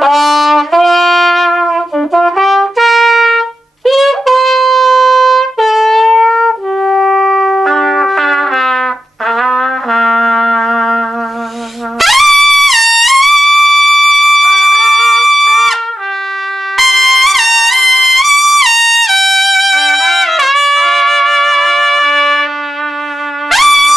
Bye.